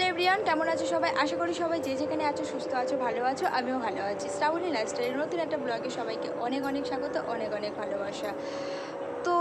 সকাল এভরিয়ান কেমন আছো সবাই? আশা করি সবাই যে যেখানে আছো, সুস্থ আছো, ভালো আছো, আমিও ভালো আছি। শ্রাবণী লাইফস্টাইলের নতুন একটা ব্লগে সবাইকে অনেক অনেক স্বাগত, অনেক অনেক ভালোবাসা। তো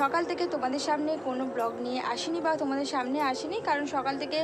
সকাল থেকে তোমাদের সামনে কোনো ব্লগ নিয়ে আসিনি বা তোমাদের সামনে আসিনি, কারণ সকাল থেকে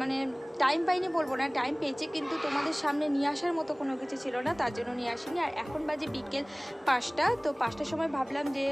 মানে টাইম পাইনি বলব না টাইম পেয়েছে, কিন্তু তোমাদের সামনে নিয়ে আসার মতো কোনো কিছু ছিল না, তার জন্য নিয়ে আসিনি। আর এখন বাজে বিকেল পাঁচটা, তো পাঁচটার সময় ভাবলাম যে,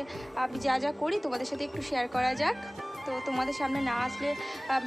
আমি যা যা করি তোমাদের সাথে একটু শেয়ার করা যাক। তো তোমাদের সামনে না আসলে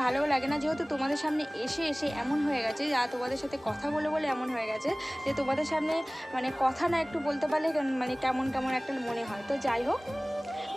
ভালোও লাগে না। যেহেতু তোমাদের সামনে এসে এসে এমন হয়ে গেছে আর তোমাদের সাথে কথা বলে বলে এমন হয়ে গেছে, যে তোমাদের সামনে মানে কথা না একটু বলতে পারলে মানে কেমন কেমন একটা মনে হয়। তো যাই হোক,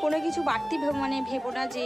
কোনো কিছু বাড়তি মানে ভেবো না যে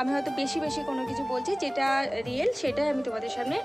আমি হয়তো বেশি বেশি কোনো কিছু বলছি, যেটা রিয়েল সেটাই আমি তোমাদের সামনে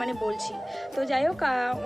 মানে বলছি। তো যাই হোক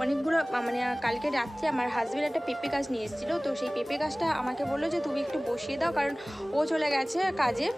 অনেকগুলো মানে কালকে রাত্রে আমার হাজব্যান্ড একটা পেঁপে গাছ নিয়ে এসেছিল। তো সেই পেঁপে গাছটা আমাকে বলল যে, তুমি একটু বসিয়ে দাও, কারণ ও চলে গেছে কাজে।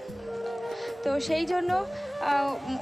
তো সেই জন্য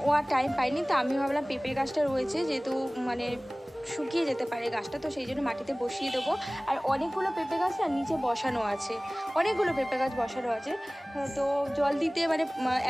ও আর টাইম পাইনি। তো আমি ভাবলাম পেঁপে গাছটা রয়েছে, যেহেতু মানে শুকিয়ে যেতে পারে গাছটা, তো সেই জন্য মাটিতে বসিয়ে দেবো। আর অনেকগুলো পেঁপে গাছ আর নিচে বসানো আছে। অনেকগুলো পেঁপে গাছ বসানো আছে। তো জল দিতে মানে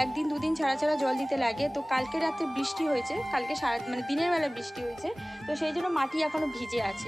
একদিন দুদিন ছাড়া ছাড়া জল দিতে লাগে। তো কালকে রাত্রে বৃষ্টি হয়েছে। কালকে সারা মানে দিনের বেলা বৃষ্টি হয়েছে। তো সেই জন্য মাটি এখনও ভিজে আছে।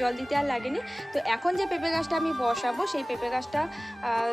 জল দিতে আর লাগেনি। তো এখন যে পেঁপে গাছটা আমি বসাবো, সেই পেঁপে গাছটা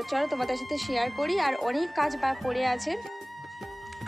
চলো তোমাদের সাথে শেয়ার করি। আর অনেক কাজ বা পড়ে আছে।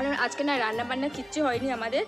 কারণ আজকে না রান্না বান্না কিচ্ছু হয়নি আমাদের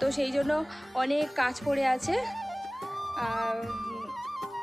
তো সেই জন্য অনেক কাজ পড়ে আছে।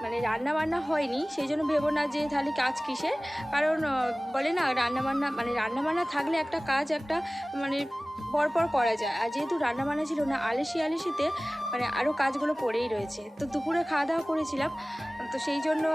মানে রান্না বান্না হয়নি, সেই জন্য ভেবো না যে তাহলে কাজ কিসের? কারণ বলে না রান্না বান্না মানে রান্না বান্না থাকলে একটা কাজ একটা মানে পরপর করা যায়। আর যেহেতু রান্না বান্না ছিল না আলেসি আলেসিতে মানে আরও কাজগুলো পড়েই রয়েছে। তো দুপুরে খাওয়া দাওয়া করেছিলাম তো সেই জন্য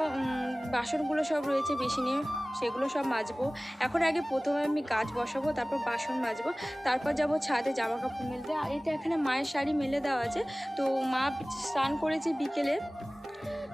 বাসনগুলো সব রয়েছে বেসিনে সেগুলো সব মাজবো। এখন আগে প্রথমে আমি গাছ বসাবো, তারপর বাসন মাজবো, তারপর যাব ছাদে জামা কাপড় মেলতে। আর এটা এখানে মায়ের শাড়ি মেলে দেওয়া আছে। তো মা স্নান করেছে বিকেলে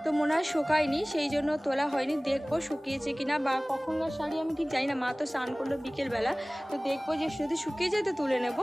তো মনে হয় শুকায়নি, সেই জন্য তোলা হয়নি। দেখব শুকিয়েছে কিনা বা কখনকার শাড়ি আমি ঠিক জানি না। মা তো স্নান করল বিকেলবেলা, তো দেখব যে যদি শুকিয়ে যায় তো তুলে নেব।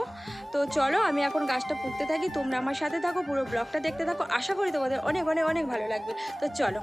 তো চলো, আমি এখন গাছটা পুঁততে থাকি, তোমরা আমার সাথে থাকো, পুরো ব্লগটা দেখতে থাকো। আশা করি তোমাদের অনেক অনেক অনেক ভালো লাগবে। তো চলো।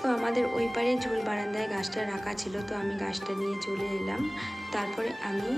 তো আমাদের ওই পারে ঝোল বারান্দায় গাছটা রাখা ছিল, তো আমি গাছটা নিয়ে চলে এলাম। তারপরে আমি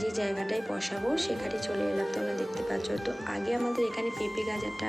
যে জায়গাটায় বসাবো সেখানে চলে এলাম। তোমরা দেখতে পাচ্ছ, তো আগে আমাদের এখানে পেঁপে গাছ একটা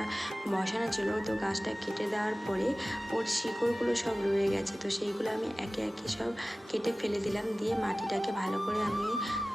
বসানো ছিল, তো গাছটা কেটে দেওয়ার পরে ওর শিকড়গুলো সব রয়ে গেছে, তো সেইগুলো আমি একে একে সব কেটে ফেলে দিলাম। দিয়ে মাটিটাকে ভালো করে আমি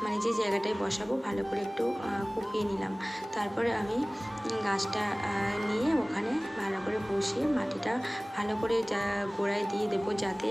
মানে যে জায়গাটায় বসাবো ভালো করে একটু কুপিয়ে নিলাম। তারপরে আমি গাছটা নিয়ে ওখানে ভালো করে বসিয়ে মাটিটা ভালো করে যা গোড়ায় দিয়ে দেবো যাতে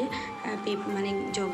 পেঁপে মানে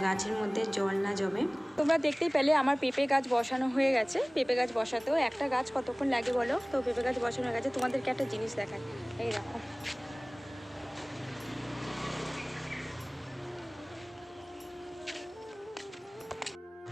গাছের মধ্যে জল না জমে। তোমরা দেখতেই পেলে আমার পেঁপে গাছ বসানো হয়ে গেছে। পেঁপে গাছ বসাতেও একটা গাছ কতক্ষণ লাগে বলো? তো পেঁপে গাছ বসানো হয়ে গেছে। তোমাদেরকে একটা জিনিস দেখায় এই দেখো।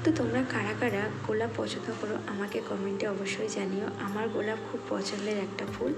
তো তোমরা কারা কারা গোলাপ পছন্দ করো, আমাকে কমেন্টে অবশ্যই জানিও। আমার গোলাপ খুব পছন্দের একটা ফুল।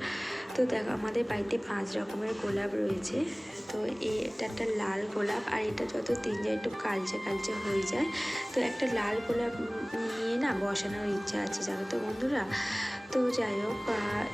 তো দেখো, আমাদের বাড়িতে পাঁচ রকমের গোলাপ রয়েছে। তো এটা একটা লাল গোলাপ আর এটা যত দিন যায় একটু কালচে কালচে হয়ে যায়। তো একটা লাল গোলাপ নিয়ে না বসানোর ইচ্ছা আছে, জানো তো বন্ধুরা? তো যাই হোক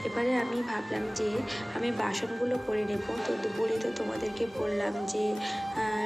এবারে আমি ভাবলাম যে আমি বাসনগুলো করে নেব। তো দুপুরে তো তোমাদেরকে বললাম যে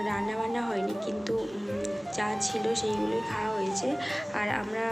রান্না বান্না হয়নি কিন্তু যা ছিল সেইগুলোই খাওয়া হয়েছে। আর আমরা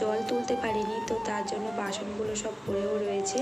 জল তুলতে পারিনি তো তার জন্য বাসনগুলো সব পড়েও রয়েছে।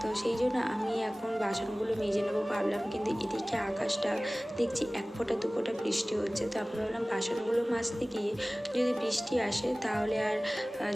তো সেই জন্য আমি এখন বাসনগুলো মেজে নেব ভাবলাম কিন্তু এদিকে আকাশটা দেখছি এক ফোঁটা, দু ফোঁটা বৃষ্টি হচ্ছে। তো আমি ভাবলাম বাসনগুলো মাজতে গিয়ে যদি বৃষ্টি আসে তাহলে আর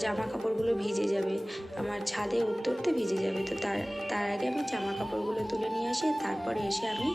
জামা কাপড়গুলো ভিজে যাবে। আমার ছাদে উঠতে উঠতে ভিজে যাবে। তো তার তার আগে আমি জামা কাপড়গুলো তুলে নিয়ে আসি, তারপরে এসে আমি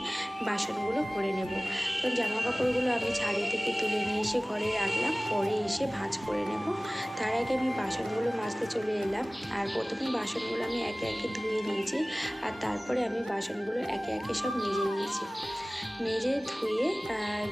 বাসনগুলো করে নেব। তো জামা কাপড়গুলো আমি ছাদে থেকে তুলে নিয়ে এসে ঘরে রাখলাম, পরে এসে ভাঁজ করে নেব। তার আগে আমি বাসনগুলো মাজতে চলে এলাম, আর প্রথমে বাসনগুলো আমি একে একে ধুয়ে নিয়েছি, আর তারপরে আমি বাসনগুলো একে একে সব মেজে নিয়েছি। মেজে ধুয়ে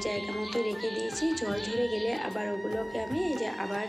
জায়গা মতো রেখে দিয়েছি, জল ঝরে গেলে আবার ওগুলোকে আমি যে আবার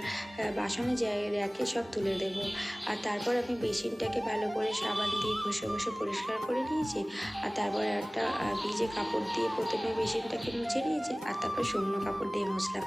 বাসনের জায়গায় রেখে সব তুলে দেবো। আর তারপর আমি বেসিনটাকে ভালো করে সাবান দিয়ে ঘষে ঘষে পরিষ্কার করে নিয়েছি, আর তারপর একটা ভিজে কাপড় দিয়ে প্রথমে বেসিনটাকে মুছে নিয়েছি, আর তারপর শুকনো কাপড় দিয়ে মুছলাম।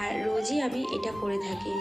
আর রোজই আমি এটা করে থাকি।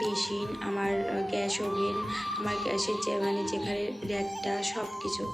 বেসিন, আমার গ্যাস ওভেন, আমার গ্যাসের যে মানে যেখানে র্যাকটা সব কিছু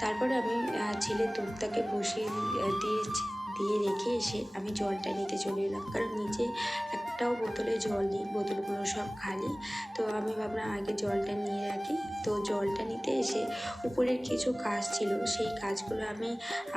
তারপরে আমি ছেলে দুধটাকে বসিয়ে দিয়েছি দিয়ে রেখে এসে আমি জলটা নিতে চলে এলাম। কারণ নিচে একটাও বোতলে জল নেই, বোতলগুলো সব খালি। তো আমি ভাবলাম আগে জলটা নিয়ে রাখি। তো জলটা নিতে এসে উপরের কিছু কাজ ছিল, সেই কাজগুলো আমি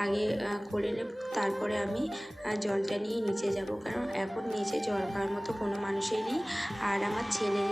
আগে করে নেব। তারপরে আমি জলটা নিয়ে নিচে যাব। কারণ এখন নিচে জল খাওয়ার মতো কোনো মানুষই নেই। আর আমার ছেলে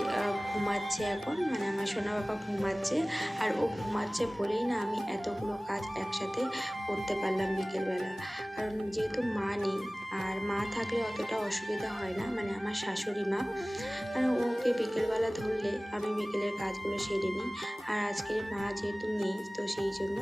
ঘুমাচ্ছে এখন। মানে আমার সোনা বাবা ঘুমাচ্ছে। আর ও ঘুমাচ্ছে বলেই না আমি এতগুলো কাজ একসাথে করতে পারলাম বিকেলবেলা। কারণ যেহেতু মা নেই, আর মা থাকলে অতটা অসুবিধা হয় না। মানে আমার শাশুড়ি মা। আর ওকে বিকেলবেলা ধরলে আমি বিকেলের কাজগুলো সেরে নিই। আর আজকে মা যেহেতু নেই, তো সেই জন্য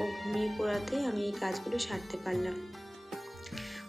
ও ঘুমিয়ে পড়াতে আমি এই কাজগুলো সারতে পারলাম।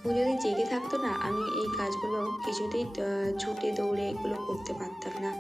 ও যদি জেগে থাকতো না, আমি এই কাজগুলো কিছুতেই ছুটে দৌড়ে এগুলো করতে পারতাম না।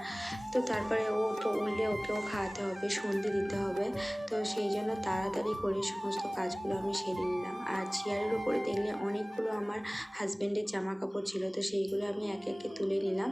তো তারপরে ও তো উঠলে ওকেও খাওয়াতে হবে, সন্ধে দিতে হবে। তো সেই জন্য তাড়াতাড়ি করে সমস্ত কাজগুলো আমি সেরে নিলাম। আর চেয়ারের উপরে দেখলে অনেকগুলো আমার হাজব্যান্ডের জামা কাপড় ছিল, তো সেইগুলো আমি একে একে তুলে নিলাম।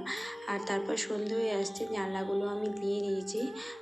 আর তারপর সন্ধে হয়ে আসছে, জানলাগুলো আমি দিয়ে দিয়েছি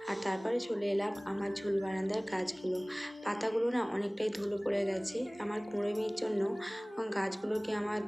আর তারপরে চলে এলাম আমার ঝুল বারান্দার গাছগুলো। পাতাগুলো না অনেকটাই ধুলো পড়ে গেছে। আমার কুঁড়েমির জন্য গাছগুলোকে আমার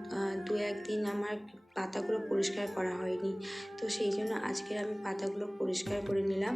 দু একদিন আমার পাতাগুলো পরিষ্কার করা হয়নি। তো সেই জন্য আজকের আমি পাতাগুলো পরিষ্কার করে নিলাম।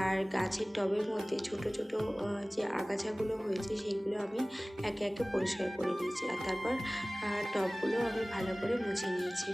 আর গাছের টবের মধ্যে ছোট ছোট যে আগাছাগুলো হয়েছে সেগুলো আমি একে একে পরিষ্কার করে নিয়েছি। আর তারপর টবগুলো আমি ভালো করে মুছে নিয়েছি।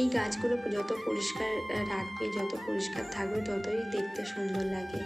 এই গাছগুলো যত পরিষ্কার রাখবে, যত পরিষ্কার থাকবে, ততই দেখতে সুন্দর লাগে।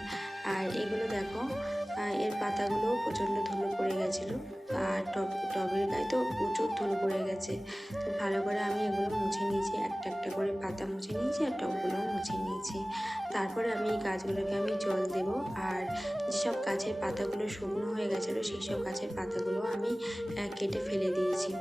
আর এগুলো দেখো এর পাতাগুলো প্রচণ্ড ধুলো পড়ে গেছিল। আর টব, টবের গায়ে তো প্রচুর ধুলো পড়ে গেছে। তো ভালো করে আমি এগুলো মুছে নিয়েছি, একটা একটা করে পাতা মুছে নিয়েছি আর টবগুলোও মুছে নিয়েছি। তারপরে আমি এই গাছগুলোকে আমি জল দেব। আর যেসব গাছের পাতাগুলো শুকনো হয়ে গেছিল সেই সব গাছের পাতাগুলো আমি কেটে ফেলে দিয়েছি।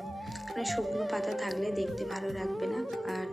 মানে শুকনো পাতা থাকলে দেখতে ভালো লাগবে না।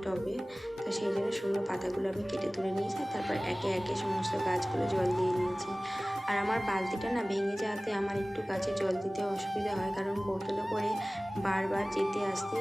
টবে। তো সেই জন্য শুকনো পাতাগুলো আমি কেটে তুলে নিয়েছি, তারপর একে একে সমস্ত গাছগুলো জল দিয়ে নিয়েছি আর আমার বালতিটা না ভেঙে যাওয়াতে আমার একটু গাছে জল দিতে অসুবিধা হয়, কারণ বোতলে করে বারবার যেতে আসতে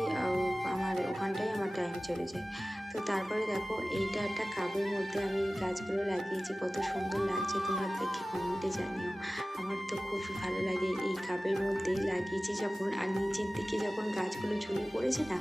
আমার ওখানটায় আমার টাইম চলে যায়। তো তারপরে দেখো, এইটা একটা কাবের মধ্যে আমি গাছগুলো লাগিয়েছি, কত সুন্দর লাগছে, তোমরা দেখে কমেন্টে জানিও। আমার তো খুব ভালো লাগে এই কাবের মধ্যে লাগিয়েছি যখন, আর নিচের দিকে যখন গাছগুলো ঝুলে পড়েছে না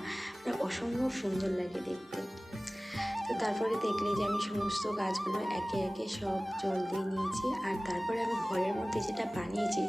অসম্ভব সুন্দর লাগে দেখতে। তো তারপরে দেখলে যে আমি সমস্ত গাছগুলো একে একে সব জল দিয়ে নিয়েছি। আর তারপরে আমি ঘরের মধ্যে যেটা বানিয়েছি,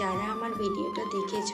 যারা আমার ভিডিওটা দেখেছ,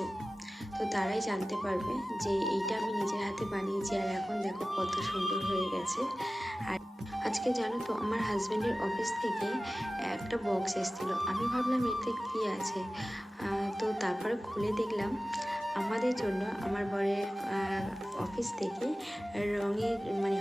তো তারাই জানতে পারবে যে এইটা আমি নিজের হাতে বানিয়েছি আর এখন দেখো কত সুন্দর হয়ে গেছে। আর আজকে জানো তো, আমার হাজব্যান্ডের অফিস থেকে একটা বক্স এসেছিল। আমি ভাবলাম এতে কী আছে? তো তারপরে খুলে দেখলাম, আমাদের জন্য আমার বরের অফিস থেকে রঙের মানে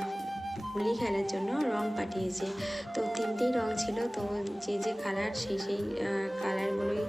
হোলি খেলার জন্য রং পাঠিয়েছে। তো তিনটেই রং ছিল। তো যে যে কালার সেই সেই কালারগুলোই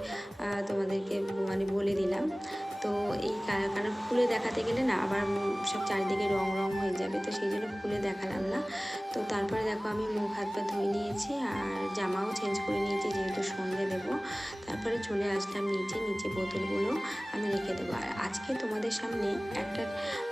তোমাদেরকে মানে বলে দিলাম। তো এই কালার খুলে দেখাতে গেলে না আবার সব চারিদিকে রং রং হয়ে যাবে। তো সেই জন্য খুলে দেখালাম না। তো তারপরে দেখো আমি মুখ হাত পা ধুয়ে নিয়েছি আর জামাও চেঞ্জ করে নিয়েছি যেহেতু সন্ধে দেবো। তারপরে চলে আসলাম নিচে নিচে বোতলগুলো আমি রেখে দেবো। আর আজকে তোমাদের সামনে একটা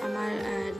আমার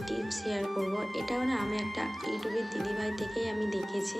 টিপস শেয়ার করব। এটাও না আমি একটা ইউটিউবের দিদিভাই থেকেই আমি দেখেছি।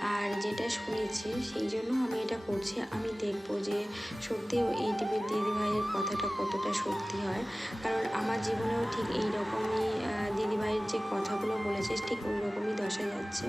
আর যেটা শুনেছি, সেই জন্য আমি এটা করছি। আমি দেখব যে সত্যি এই টিভির দিদিভাইয়ের কথাটা কতটা সত্যি হয়। কারণ আমার জীবনেও ঠিক এই রকমই দিদিভাইয়ের যে কথাগুলো বলেছে ঠিক ওই রকমই দশা যাচ্ছে।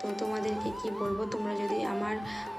তো তোমাদেরকে কি বলব? তোমরা যদি আমার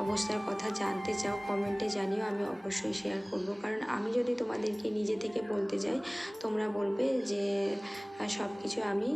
অবস্থার কথা জানতে চাও কমেন্টে জানিও, আমি অবশ্যই শেয়ার করব। কারণ আমি যদি তোমাদেরকে নিজে থেকে বলতে যাই, তোমরা বলবে যে সব কিছু আমি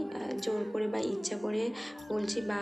জোর করে বা ইচ্ছা করে বলছি বা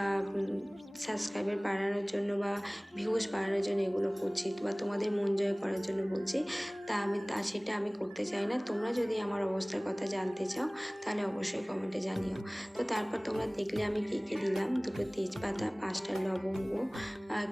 সাবস্ক্রাইবার বাড়ানোর জন্য বা ভিউজ বাড়ানোর জন্য এগুলো করছি বা তোমাদের মন জয় করার জন্য বলছি। তা আমি, তা সেটা আমি করতে চাই না। তোমরা যদি আমার অবস্থার কথা জানতে চাও, তাহলে অবশ্যই কমেন্টে জানিও। তো তারপর তোমরা দেখলে আমি কী কী দিলাম। দুটো তেজপাতা, পাঁচটা লবঙ্গ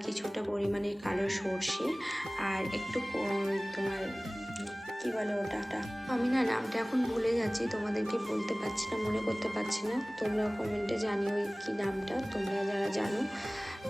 কিছুটা পরিমাণে কালো সর্ষে, আর একটু তোমার কি বলে ওটা আমি না নামটা এখন ভুলে যাচ্ছি তোমাদেরকে বলতে পারছি না, মনে করতে পারছি না। তোমরা কমেন্টে জানিও কী নামটা, তোমরা যারা জানো।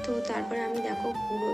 তো তারপরে আমি দেখো পুরো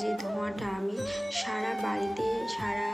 যে ধোঁয়াটা আমি সারা বাড়িতে, সারা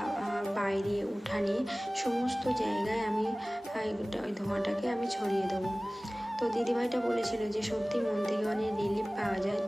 বাইরে উঠানে সমস্ত জায়গায় আমি ওই ধোঁয়াটাকে আমি ছড়িয়ে দেবো। তো দিদিভাইটা বলেছিল যে সত্যি মন থেকে অনেক রিলিফ পাওয়া যায়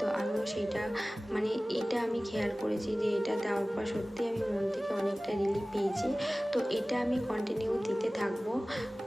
মানে এটা আমি খেয়াল করেছি যে এটা দেওয়ার পর সত্যি আমি মন থেকে অনেকটা রিলিফ পেয়েছি। তো এটা আমি কন্টিনিউ দিতে থাকব।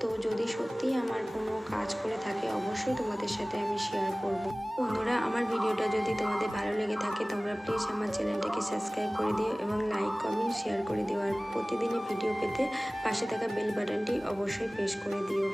তো যদি সত্যিই আমার কোনো কাজ করে থাকে, অবশ্যই তোমাদের সাথে আমি শেয়ার করব। বন্ধুরা, আমার ভিডিওটা যদি তোমাদের ভালো লেগে থাকে, তোমরা প্লিজ আমার চ্যানেলটাকে সাবস্ক্রাইব করে দিও এবং লাইক কমেন্ট শেয়ার করে দিও। আর প্রতিদিনই ভিডিও পেতে পাশে থাকা বেল বাটনটি অবশ্যই প্রেস করে দিও।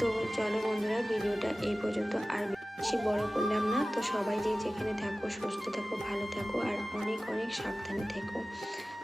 তো চলো বন্ধুরা, ভিডিওটা এই পর্যন্ত। আর বেশি বড় করলাম না। তো সবাই যে যেখানে থাকো, সুস্থ থাকো, ভালো থাকো, আর অনেক অনেক সাবধানে থেকো।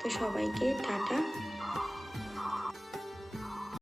তো সবাইকে টাটা।